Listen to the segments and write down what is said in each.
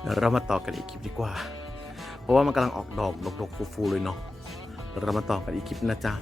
เดี๋ยวเรามาต่อกันอีกคลิปดีกว่า เพราะว่ามันกำลังออกดอกดกๆฟูๆเลยเนาะเดี๋ยวเรามาต่อกันอีกคลิปนะจ๊ะ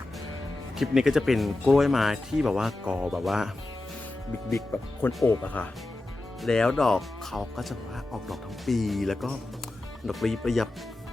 คลิปนี้ก็จะเป็นกล้วยไม้ที่แบบว่ากอแบบว่าบิ๊กๆแบบคนโอบอะค่ะ แล้วดอกเขาก็จะแบบว่าออกดอกทั้งปี แล้วก็ดอกรีประยับ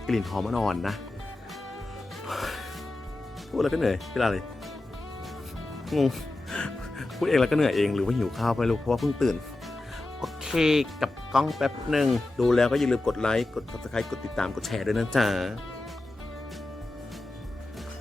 กลิ่นหอมอ่อนนะพูดแล้วก็เหนื่อยเวลาเลยงงพูดเองแล้วก็เหนื่อยเองหรือว่าหิวข้าวไปลูกเพราะว่าเพิ่งตื่น กับกล้องแป๊บหนึ่ง ดูแล้วก็อย่าลืมกดไลค์ กด subscribe กดติดตาม กดแชร์ด้วยนะจ๊ะ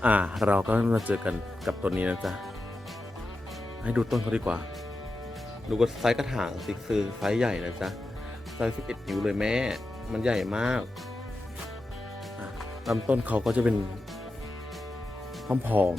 อ่า เราก็มาเจอกันกับตัวนี้นะจ๊ะ ให้ดูต้นเขาดีกว่า ดูก็ไซส์กระถางสิคือไซส์ใหญ่นะจ๊ะ ไซส์ 11 นิ้วเลยแม่ มันใหญ่มากลำต้นเขาก็จะเป็นผอม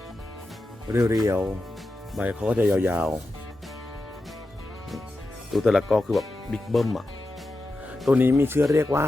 ๆเรียวๆ ใบเขาก็จะยาวๆ ดูแต่ละกอคือแบบบิ๊กเบิ้มอะ ตัวนี้มีชื่อเรียกว่า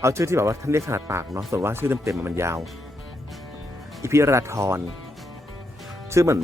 เอาชื่อที่แบบว่าท่านเรียกถนัดปากเนาะ ส่วนว่าชื่อเต็มๆมันยาว อีพิราทรชื่อเหมือน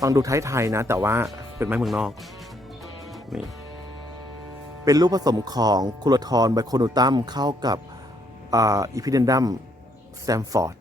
ฟังดูไทยๆนะ แต่ว่าเป็นไม้เมืองนอก นี่ เป็นลูกผสมของคูลทอนไบโคนูตัมเข้ากับอีพิเดนดัมแซมฟอร์ด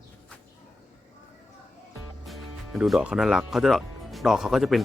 ดูดอกเขาน่ารักเขาจะดอกดอกเขาก็จะเป็น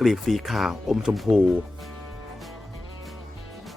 กลีบสีขาว อมชมพู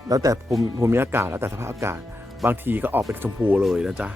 แล้วแต่ภูมิภูมิอากาศแล้วแต่สภาพอากาศ บางทีก็ออกเป็นชมพูเลยนะจ๊ะ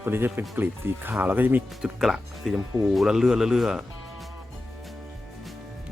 ตัวนี้จะเป็นกลีบสีขาวแล้วก็จะมีจุดกระสีชมพูแล้วเลื่อนเลื่อน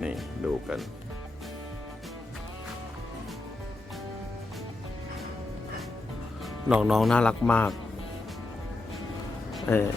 นี่ดูกัน น้องน้องน่ารักมาก เออ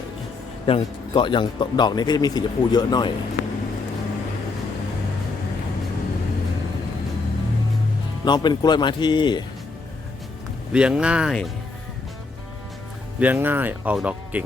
อย่างเกาะอย่างดอกนี้ก็จะมีสีชมพูเยอะหน่อย น้องเป็นกล้วยไม้ที่เลี้ยงง่าย เลี้ยงง่ายออกดอกเก่ง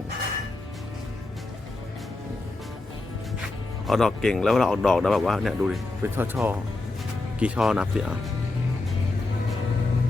ออกดอกเก่งแล้วเวลาออกดอกแล้วแบบว่าเนี่ยดูดิเป็นช่อช่อๆกี่ช่อนับสิอะ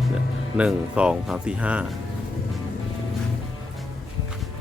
เนี่ยหนึ่งสองสามสี่ห้า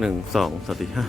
หนึ่งสองสามสี่ห้า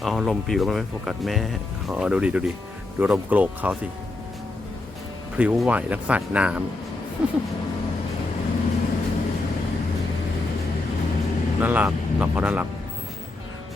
เอาลมปิวแล้วมันไม่โฟกัสแม่อ๋อดูดิดูดิดูลมโกรกเขาสิ พริ้วไหวและสาดน้ำน่ารักดอกเขาน่ารัก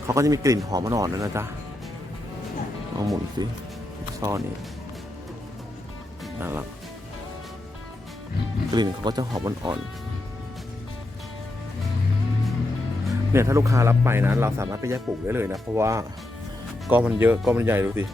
เขาก็จะมีกลิ่นหอมอ่อนๆด้วยนะจ๊ะเอาหมุนสิช่อนี้น่ารักกลิ่นเขาก็จะหอมอ่อนๆเนี่ยถ้าลูกค้ารับไปนะ เราสามารถไปแยกปลูกได้เลยนะ เพราะว่า กอมันเยอะกอมันใหญ่ดูสิ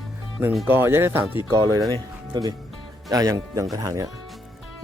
หนึ่งกอแยกได้สามสี่กอเลยนะนี่ดูดิ อะอย่างอย่างกระถางเนี้ย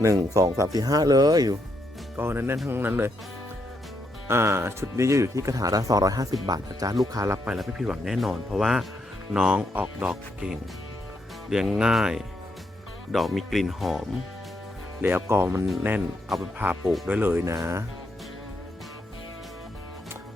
หนึ่งสองสามสี่ห้าเลยอยู่ ก็แน่นๆทั้งนั้นเลย อ่า ชุดนี้จะอยู่ที่กระถางละสองร้อยห้าสิบบาทนะจ๊ะลูกค้ารับไปแล้วไม่ผิดหวังแน่นอน เพราะว่าน้องออกดอกเก่งเลี้ยงง่าย ดอกมีกลิ่นหอม แล้วกอมันแน่นเอาไปพาปลูกได้เลยนะ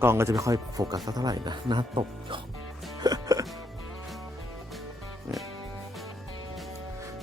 กองก็จะไม่ค่อยโฟกัสเท่าไหร่นะหน้าตก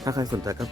ถ้าใครสนใจก็